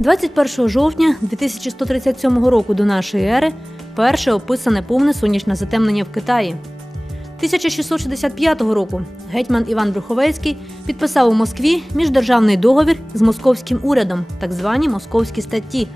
21 жовтня 2137 року до нашої ери перше описане повне сонячне затемнення в Китаї. 1665 року гетьман Іван Брюховецький підписав у Москві міждержавний договір з московським урядом, так звані московські статті,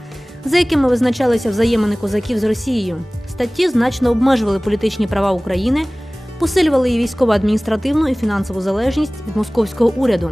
за якими визначалися взаємини козаків з Росією. Статті значно обмежували політичні права України, посилювали її військово-адміністративну і фінансову залежність від московського уряду.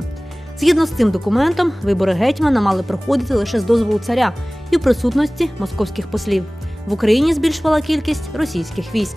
Згідно з цим документом, вибори гетьмана мали проходити лише з дозволу царя і в присутності московських послів. В Україні збільшувала кількість російських військ.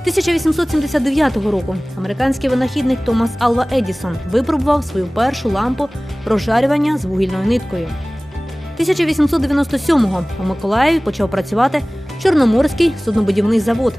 1879 року американський винахідник Томас Алва Едісон випробував свою першу лампу розжарювання з вугільною ниткою. 1897-го у Миколаєві почав працювати Чорноморський суднобудівний завод.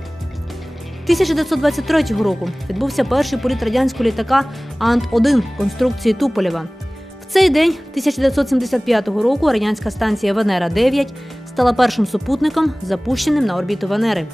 1923 року відбувся перший політ радянського літака Ант-1 конструкції Туполєва. В цей день 1975 року радянська станція Венера-9 стала першим супутником, запущеним на орбіту Венери.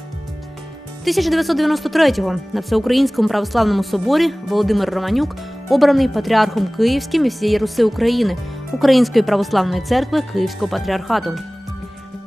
1993-го на Всеукраїнському православному соборі Володимир Романюк обраний патріархом Київським і всієї Руси України Української православної церкви Київського патріархату.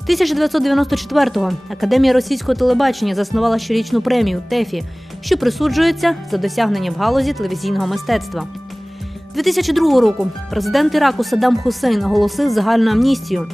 1994-го Академія російського телебачення заснувала щорічну премію ТЕФІ, що присуджується за досягнення в галузі телевізійного мистецтва. 2002 року президент Іраку Саддам Хусейн оголосив загальну амністію.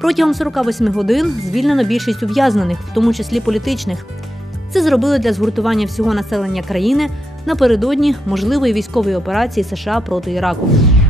Протягом 48 годин звільнено більшість ув'язнених, в тому числі політичних. Це зробили для згуртування всього населення країни напередодні можливої військової операції США проти Іраку. –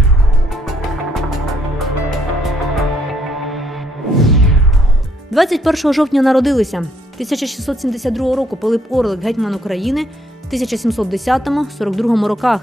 21 жовтня народилися 1672 року Пилип Орлик, гетьман України, в 1710-42 роках.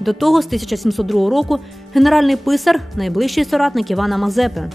До того, з 1702 року, генеральний писар, найближчий соратник Івана Мазепи.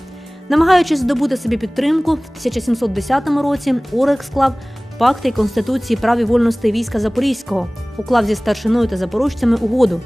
Намагаючись здобути собі підтримку, в 1710 році Орик склав пакти й конституції прав і вольностей війська Запорізького, уклав зі старшиною та запорожцями угоду.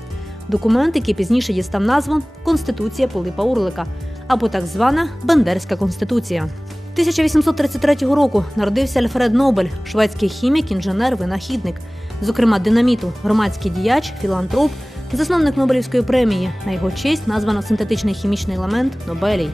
Документ, який пізніше дістав назву Конституція Пилипа Орлика або так звана Бендерська конституція. 1833 року народився Альфред Нобель, шведський хімік, інженер, винахідник, зокрема динаміту, громадський діяч, філантроп, засновник Нобелівської премії. На його честь названо синтетичний хімічний елемент Нобелій.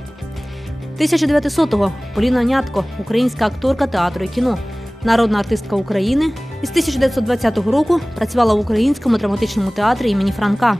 1900-го Поліна Нятко, українська акторка театру і кіно, народна артистка України. Із 1920 року працювала в українському драматичному театрі імені Франка.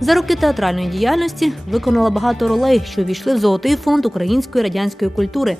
За роки театральної діяльності виконала багато ролей, що увійшли в золотий фонд української радянської культури.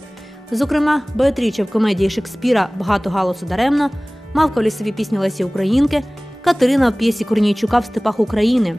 Зокрема, Беатріче в комедії Шекспіра Багато галасу даремно, Мавка в лісовій пісні Лесі Українки, Катерина в п'єсі Корнійчука в степах України.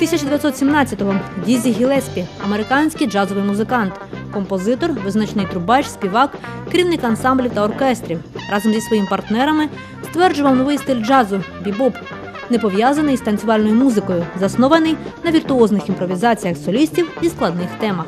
1917-го Дізі Гілеспі, американський джазовий музикант, композитор, визначний трубач, співак, керівник ансамблів та оркестрів. Разом зі своїми партнерами стверджував новий стиль джазу бібоп, не пов'язаний з танцювальною музикою, заснований на віртуозних імпровізаціях солістів і складних темах.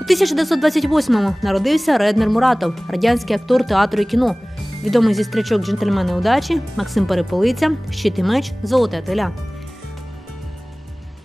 У 1928-му народився Реднер Муратов, радянський актор театру і кіно, відомий зі стрічок Джентльмени удачі, Максим Переполиця, Щит і меч, Золоте теля.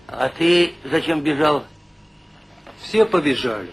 А ты зачем бежал? Все побежали.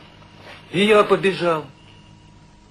И я побежал.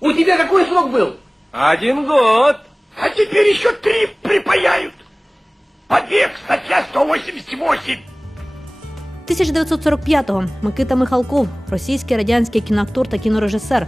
У тебя какой срок был? Один год. А теперь еще три припаяют. Побег, статья 188. 1945-го Микита Михалков, російський радянський кіноактор та кінорежисер.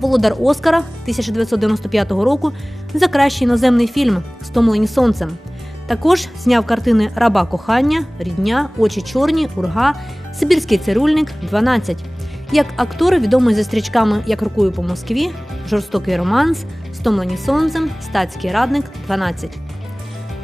Володар Оскара 1995 року за кращий іноземний фільм Стомлені сонцем. Також зняв картини Раба кохання, Рідня, Очі чорні, Урга, Сибірський цирульник 12. Як актор відомий за стрічками Як рукою по Москві, Жорстокий романс, Стомлені сонцем, Статський радник 12.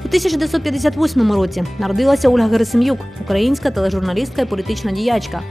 У 1958 році народилася Ольга Герасим'юк, українська тележурналістка і політична діячка.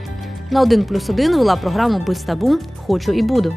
На 1 плюс 1 вела програму Без табу Хочу і буду.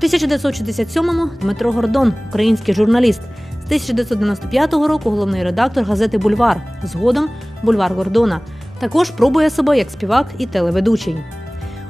В 1967-му Дмитро Гордон, український журналіст. З 1995 року головний редактор газети Бульвар. Згодом Бульвар Гордона. Також пробує себе як співак і телеведучий.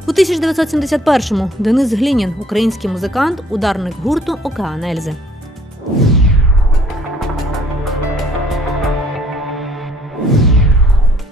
У 1971-му Денис Глінін, український музикант, ударник гурту Океан Ельзи.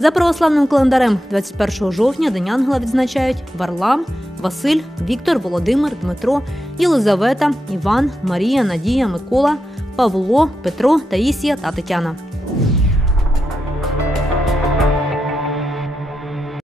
За православним календарем 21 жовтня День Ангела відзначають Варлам, Василь, Віктор, Володимир, Дмитро, Єлизавета, Іван, Марія, Надія, Микола, Павло, Петро, Таїсія та Тетяна.